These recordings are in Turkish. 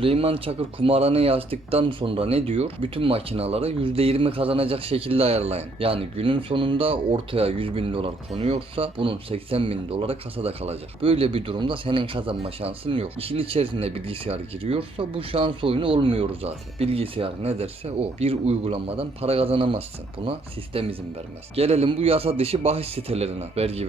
Süleyman Çakır kumarhaneyi açtıktan sonra ne diyor? Bütün makinaları %20 kazanacak şekilde ayarlayın. Yani günün sonunda ortaya 100 bin dolar konuyorsa bunun 80 bin doları kasada kalacak. Böyle bir durumda senin kazanma şansın yok. İşin içerisinde bilgisayar giriyorsa bu şans oyunu olmuyor zaten. Bilgisayar ne derse o. Bir uygulamadan para kazanamazsın. Buna sistem izin vermez. Gelelim bu yasa dışı bahis sitelerine. Vergi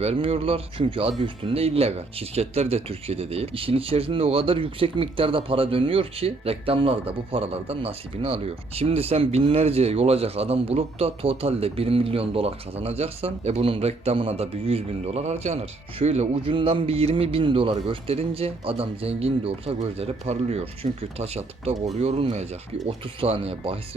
vermiyorlar çünkü adı üstünde illegal. Şirketler de Türkiye'de değil. İşin içerisinde o kadar yüksek miktarda para dönüyor ki reklamlar da bu paralardan nasibini alıyor. Şimdi sen binlerce yolacak adam bulup da totalde 1 milyon dolar kazanacaksan e bunun reklamına da bir 100 bin dolar harcanır. Şöyle ucundan bir 20 bin dolar gösterince adam zengin de olsa gözleri parlıyor. Çünkü taş atıp da gol yorulmayacak. Bir 30 saniye bahis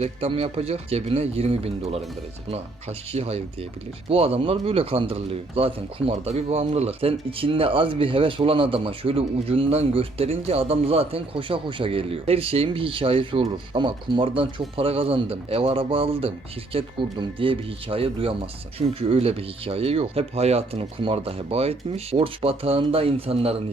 reklamı yapacak cebine 20 bin dolar indirecek. Buna kaç kişi hayır diyebilir? Bu adamlar böyle kandırılıyor. Zaten kumarda bir bağımlılık. Sen içinde az bir heves olan adama şöyle ucundan gösterince adam zaten koşa koşa geliyor. Her şeyin bir hikayesi olur. Ama kumardan çok para kazandım, ev araba aldım, şirket kurdum diye bir hikaye duyamazsın. Çünkü öyle bir hikaye yok. Hep hayatını kumarda heba etmiş. Borç batağında insanların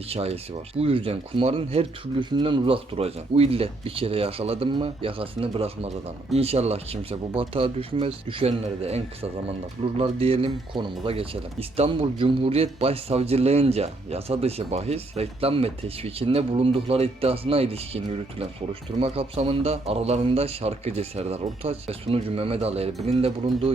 hikayesi var. Bu yüzden kumarın her türlüsünden uzak duracaksın. Bu illet bir kere yakaladın mı yakasını bırakmaz adamı. İnşallah kimse bu batağa düşmez. Düşenleri de en kısa zamanda bulurlar diyelim. Konumuza geçelim. İstanbul Cumhuriyet Başsavcılığınca yasa dışı bahis, reklam ve teşvikinde bulundukları iddiasına ilişkin yürütülen soruşturma kapsamında aralarında şarkıcı Serdar Ortaç ve sunucu Mehmet Ali Erbil'in de bulunduğu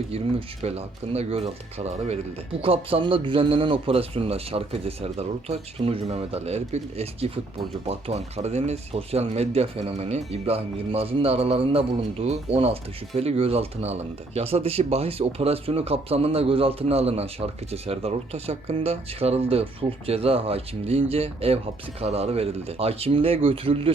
23 şüpheli hakkında gözaltı kararı verildi. Bu kapsamda düzenlenen operasyonda şarkıcı Serdar Ortaç, sunucu Mehmet Ali Erbil, eski futbolcu Batuhan Karadeniz, sosyal medya fenomeni İbrahim Yılmaz'ın da aralarında bulunduğu 16 şüpheli gözaltına alındı. Yasa dışı bahis operasyonu kapsamında gözaltına alınan şarkıcı Serdar Ortaç hakkında çıkarıldığı sulh ceza hakimliğince ev hapsi kararı verildi. Hakimliğe götürüldüğü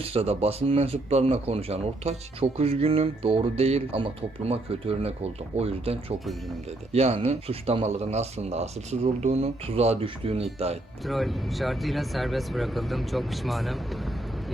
sırada basın mensuplarına konuşan Ortaç, çok üzgünüm, doğru değil ama topluma kötü örnek oldum. O yüzden çok üzgünüm dedi. Yani suçlamaların aslında asılsız olduğunu, tuzağa düştüğünü iddia etti. Kontrol şartıyla serbest bırakıldım. Çok pişmanım.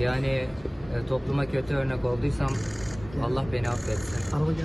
Yani e, topluma kötü örnek olduysam Allah beni affetsin. Araba geldi.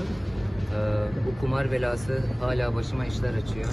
E, bu kumar belası hala başıma işler açıyor.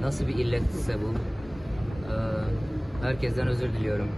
Nasıl bir illetse bu. E, herkesten özür diliyorum.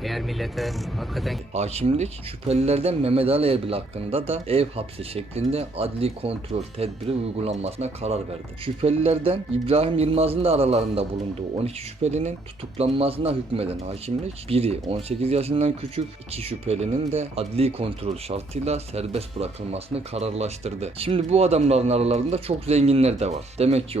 Eğer millete hakikaten Hakimlik şüphelilerden Mehmet Ali Erbil hakkında da ev hapsi şeklinde adli kontrol tedbiri uygulanmasına karar verdi. Şüphelilerden İbrahim Yılmaz'ın da aralarında bulunduğu 12 şüphelinin tutuklanmasına hükmeden hakimlik biri 18 yaşından küçük iki şüphelinin de adli kontrol şartıyla serbest bırakılmasını kararlaştırdı. Şimdi bu adamların aralarında çok zenginler de var. Demek ki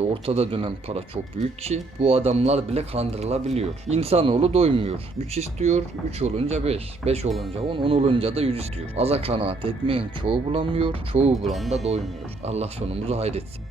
ortada dönen para çok büyük ki bu adamlar bile kandırılabiliyor. İnsanoğlu doymuyor. 3 istiyor, 3 olunca 5, 5 olunca 10, 10 olunca da 100 istiyor. Aza kanaat etmeyen çoğu bulamıyor, çoğu bulan da doymuyor. Allah sonumuzu hayretsin.